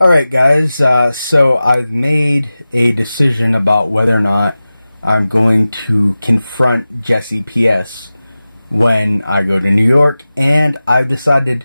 Alright, guys, uh, so I've made a decision about whether or not I'm going to confront Jesse P.S. when I go to New York, and I've decided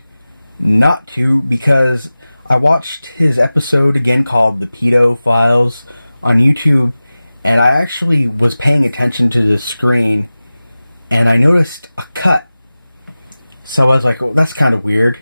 not to because I watched his episode again called The Pedo Files on YouTube, and I actually was paying attention to the screen, and I noticed a cut. So I was like, oh, that's kind of weird.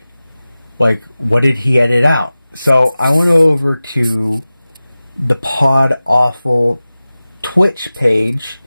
Like, what did he edit out? So I went over to the Pod Awful Twitch page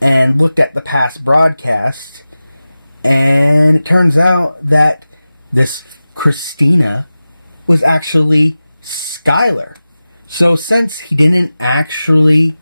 and looked at the past broadcast, and it turns out that this Christina was actually Skylar. So since he didn't actually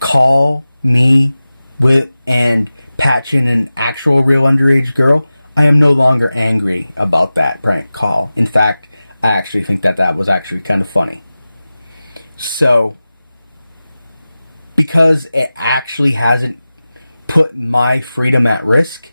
call me with and patch in an actual real underage girl, I am no longer angry about that prank call. In fact, I actually think that that was actually kind of funny. So, because it actually hasn't put my freedom at risk,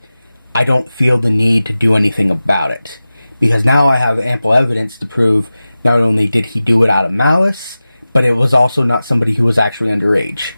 I don't feel the need to do anything about it. Because now I have ample evidence to prove not only did he do it out of malice, but it was also not somebody who was actually underage.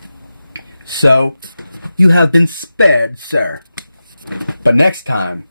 So, you have been spared, sir. But next time,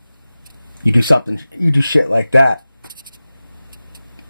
you do something, you do shit like that,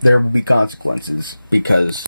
there will be consequences because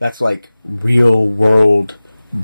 that's like real world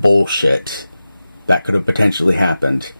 bullshit that could have potentially happened.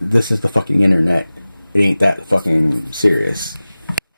This is the fucking internet. It ain't that fucking serious.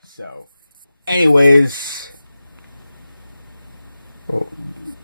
So, anyways,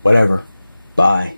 whatever. Bye.